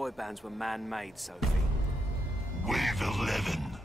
boy bands were man-made, Sophie. Wave 11.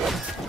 Let's go.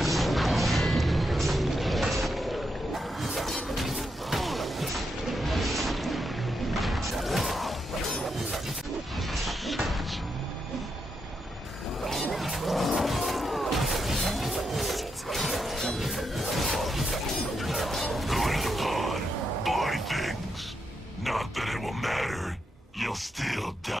then it will matter. You'll still die.